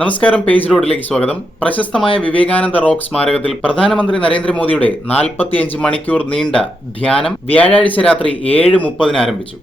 നമസ്കാരം പേജ് റോഡിലേക്ക് സ്വാഗതം. പ്രശസ്തമായ വിവേകാനന്ദ റോക്ക് സ്മാരകത്തിൽ പ്രധാനമന്ത്രി നരേന്ദ്രമോദിയുടെ നാൽപ്പത്തിയഞ്ച് മണിക്കൂർ നീണ്ട ധ്യാനം വ്യാഴാഴ്ച രാത്രി ഏഴ് മുപ്പതിന് ആരംഭിച്ചു.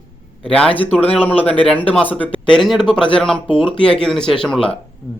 രാജ്യത്തുടനീളമുള്ള തന്റെ രണ്ട് മാസത്തെ തെരഞ്ഞെടുപ്പ് പ്രചരണം പൂർത്തിയാക്കിയതിനു ശേഷമുള്ള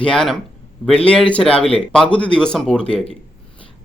ധ്യാനം വെള്ളിയാഴ്ച രാവിലെ പകുതി ദിവസം പൂർത്തിയാക്കി.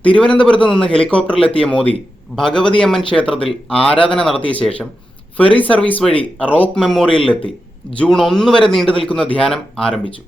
തിരുവനന്തപുരത്ത് നിന്ന് ഹെലികോപ്റ്ററിലെത്തിയ മോദി ഭഗവതി അമ്മൻ ക്ഷേത്രത്തിൽ ആരാധന നടത്തിയ ശേഷം ഫെറി സർവീസ് വഴി റോക്ക് മെമ്മോറിയലിലെത്തി. ജൂൺ ഒന്ന് വരെ നീണ്ടു നിൽക്കുന്ന ധ്യാനം ആരംഭിച്ചു.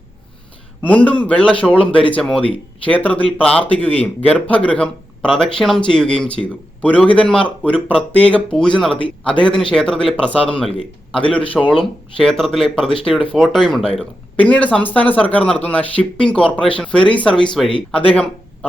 മുണ്ടും വെള്ള ഷോളും ധരിച്ച മോദി ക്ഷേത്രത്തിൽ പ്രാർത്ഥിക്കുകയും ഗർഭഗൃഹം പ്രദക്ഷിണം ചെയ്യുകയും ചെയ്തു. പുരോഹിതന്മാർ ഒരു പ്രത്യേക പൂജ നടത്തി അദ്ദേഹത്തിന് ക്ഷേത്രത്തിലെ പ്രസാദം നൽകി. അതിലൊരു ഷോളും ക്ഷേത്രത്തിലെ പ്രതിഷ്ഠയുടെ ഫോട്ടോയും ഉണ്ടായിരുന്നു. പിന്നീട് സംസ്ഥാന സർക്കാർ നടത്തുന്ന ഷിപ്പിംഗ് കോർപ്പറേഷൻ ഫെറി സർവീസ് വഴി അദ്ദേഹം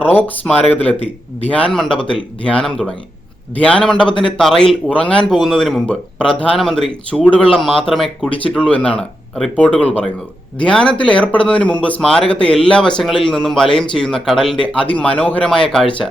റോക്ക് സ്മാരകത്തിലെത്തി. ധ്യാൻ മണ്ഡപത്തിൽ ധ്യാനം തുടങ്ങി. ധ്യാന മണ്ഡപത്തിന്റെ തറയിൽ ഉറങ്ങാൻ പോകുന്നതിന് മുമ്പ് പ്രധാനമന്ത്രി ചൂടുവെള്ളം മാത്രമേ കുടിച്ചിട്ടുള്ളൂ എന്നാണ് റിപ്പോർട്ടുകൾ പറയുന്നത്. ധ്യാനത്തിൽ ഏർപ്പെടുന്നതിന് മുമ്പ് സ്മാരകത്തെ എല്ലാ വശങ്ങളിൽ നിന്നും വലയം ചെയ്യുന്ന കടലിന്റെ അതിമനോഹരമായ കാഴ്ച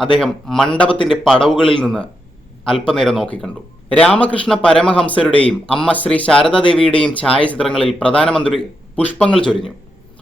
അദ്ദേഹം മണ്ഡപത്തിന്റെ പടവുകളിൽ നിന്ന് അല്പനേരം നോക്കിക്കണ്ടു രാമകൃഷ്ണ പരമഹംസരുടെയും അമ്മ ശ്രീ ശാരദാദേവിയുടെയും ഛായാചിത്രങ്ങളിൽ പ്രധാനമന്ത്രി പുഷ്പങ്ങൾ ചൊരിഞ്ഞു.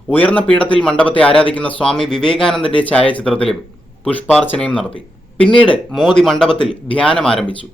ഉയർന്ന പീഠത്തിൽ മണ്ഡപത്തെ ആരാധിക്കുന്ന സ്വാമി വിവേകാനന്ദന്റെ ഛായാചിത്രത്തിലും പുഷ്പാർച്ചനയും നടത്തി. പിന്നീട് മോദി മണ്ഡപത്തിൽ ധ്യാനം ആരംഭിച്ചു.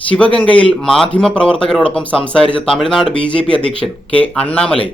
ശിവഗംഗയിൽ മാധ്യമപ്രവർത്തകരോടൊപ്പം സംസാരിച്ച തമിഴ്നാട് ബി ജെ പി അധ്യക്ഷൻ കെ അണ്ണാമലൈ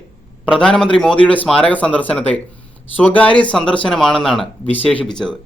പ്രധാനമന്ത്രി മോദിയുടെ സ്മാരക സന്ദർശനത്തെ സ്വകാര്യ സന്ദർശനമാണെന്നാണ് വിശേഷിപ്പിച്ചത്.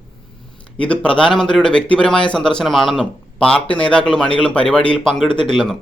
ഇത് പ്രധാനമന്ത്രിയുടെ വ്യക്തിപരമായ സന്ദർശനമാണെന്നും പാർട്ടി നേതാക്കളും അണികളും പരിപാടിയിൽ പങ്കെടുത്തിട്ടില്ലെന്നും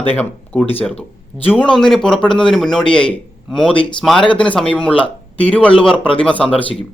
അദ്ദേഹം കൂട്ടിച്ചേർത്തു. ജൂൺ ഒന്നിന് പുറപ്പെടുന്നതിന് മുന്നോടിയായി മോദി സ്മാരകത്തിന് സമീപമുള്ള തിരുവള്ളുവർ പ്രതിമ സന്ദർശിക്കും.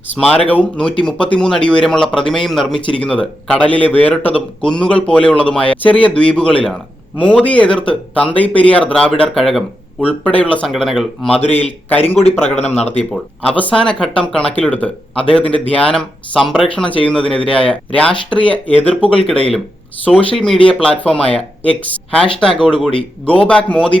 സ്മാരകവും നൂറ്റി മുപ്പത്തിമൂന്ന് അടി ഉയരമുള്ള പ്രതിമയും നിർമ്മിച്ചിരിക്കുന്നത് കടലിലെ വേറിട്ടതും കുന്നുകൾ പോലെയുള്ളതുമായ ചെറിയ ദ്വീപുകളിലാണ്. മോദിയെ എതിർത്ത് തന്തൈ പെരിയാർ ദ്രാവിഡർ കഴകം ഉൾപ്പെടെയുള്ള സംഘടനകൾ മധുരയിൽ കരിങ്കൊടി പ്രകടനം നടത്തിയപ്പോൾ അവസാന ഘട്ടം കണക്കിലെടുത്ത് അദ്ദേഹത്തിന്റെ ധ്യാനം സംപ്രേഷണം ചെയ്യുന്നതിനെതിരായ രാഷ്ട്രീയ എതിർപ്പുകൾക്കിടയിലും സോഷ്യൽ മീഡിയ പ്ലാറ്റ്ഫോമായ എക്സ് ഹാഷ്ടാഗോടുകൂടി ഗോ ബാക്ക് മോദി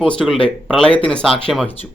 പോസ്റ്റുകളുടെ പ്രളയത്തിന് സാക്ഷ്യം വഹിച്ചു.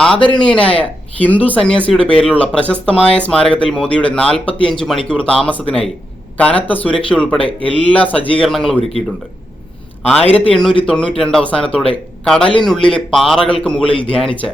ആദരണീയനായ ഹിന്ദു സന്യാസിയുടെ പേരിലുള്ള പ്രശസ്തമായ സ്മാരകത്തിൽ മോദിയുടെ നാൽപ്പത്തിയഞ്ച് മണിക്കൂർ താമസത്തിനായി കനത്ത സുരക്ഷ ഉൾപ്പെടെ എല്ലാ സജ്ജീകരണങ്ങളും ഒരുക്കിയിട്ടുണ്ട്. ആയിരത്തി എണ്ണൂറ്റി തൊണ്ണൂറ്റി രണ്ട് അവസാനത്തോടെ കടലിനുള്ളിലെ പാറകൾക്ക് മുകളിൽ ധ്യാനിച്ച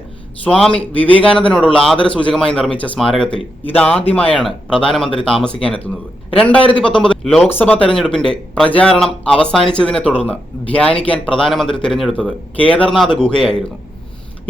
സ്വാമി വിവേകാനന്ദനോടുള്ള ആദര സൂചകമായി നിർമ്മിച്ച സ്മാരകത്തിൽ ഇതാദ്യമായാണ് പ്രധാനമന്ത്രി താമസിക്കാനെത്തുന്നത്. രണ്ടായിരത്തി പത്തൊമ്പത് ലോക്സഭാ തെരഞ്ഞെടുപ്പിന്റെ പ്രചാരണം അവസാനിച്ചതിനെ തുടർന്ന് ധ്യാനിക്കാൻ പ്രധാനമന്ത്രി തിരഞ്ഞെടുത്തത് കേദർനാഥ് ഗുഹയായിരുന്നു.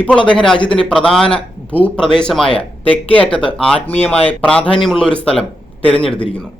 ഇപ്പോൾ അദ്ദേഹം രാജ്യത്തിന്റെ പ്രധാന ഭൂപ്രദേശമായ തെക്കേ അറ്റത്ത് ആത്മീയമായ പ്രാധാന്യമുള്ള ഒരു സ്ഥലം തിരഞ്ഞെടുത്തിരിക്കുന്നു.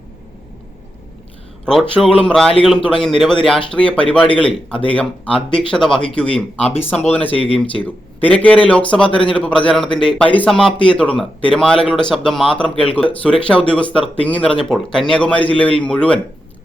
റോഡ് ഷോകളും റാലികളും തുടങ്ങി നിരവധി രാഷ്ട്രീയ പരിപാടികളിൽ അദ്ദേഹം അധ്യക്ഷത വഹിക്കുകയും അഭിസംബോധന ചെയ്യുകയും ചെയ്തു. തിരക്കേറിയ ലോക്സഭാ തെരഞ്ഞെടുപ്പ് പ്രചാരണത്തിന്റെ പരിസമാപ്തിയെ തുടർന്ന് തിരമാലകളുടെ ശബ്ദം മാത്രം കേൾക്കുന്ന സുരക്ഷാ ഉദ്യോഗസ്ഥർ തിങ്ങി നിറഞ്ഞപ്പോൾ കന്യാകുമാരി ജില്ലയിൽ മുഴുവൻ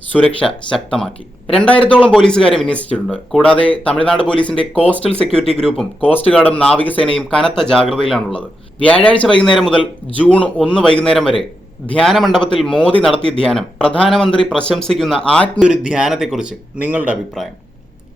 സുരക്ഷ ശക്തമാക്കി. രണ്ടായിരത്തോളം പോലീസുകാരെ വിന്യസിച്ചിട്ടുണ്ട്. കൂടാതെ തമിഴ്നാട് പോലീസിന്റെ കോസ്റ്റൽ സെക്യൂരിറ്റി ഗ്രൂപ്പും കോസ്റ്റ് ഗാർഡും നാവികസേനയും കനത്ത ജാഗ്രതയിലാണുള്ളത്. വ്യാഴാഴ്ച വൈകുന്നേരം മുതൽ ജൂൺ ഒന്ന് വൈകുന്നേരം വരെ ധ്യാന മണ്ഡപത്തിൽ മോദി നടത്തിയ ധ്യാനം പ്രധാനമന്ത്രി പ്രശംസിക്കുന്ന ആത്മീയൊരു ധ്യാനത്തെക്കുറിച്ച് നിങ്ങളുടെ അഭിപ്രായം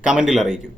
കമന്റിൽ അറിയിക്കും.